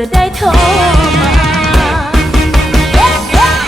จะได้โทร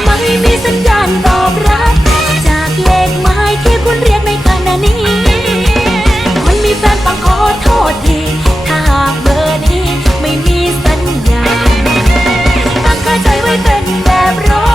มาไม่มีสัญญาณตอบรับ จากเลขหมายที่คุณเรียกในขณะนี้ คนมีแฟนต้องขอโทษที ถ้าหากเบอร์นี้ไม่มีสัญญาณตั้งใจไว้เป็นแบบรอ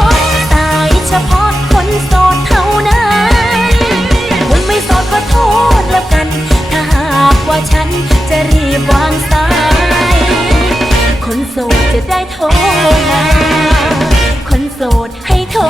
ตายเฉพาะคนสอดเท่านั้นคนไม่สอดขอโทษแล้วกัน ถ้าหากว่าฉันจะรีบวางสา คนโสดจะได้โทรมา คนโสดให้โทร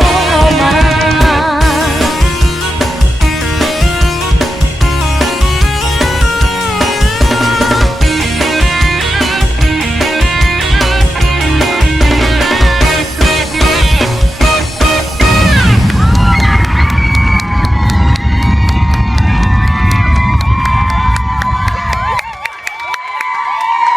มา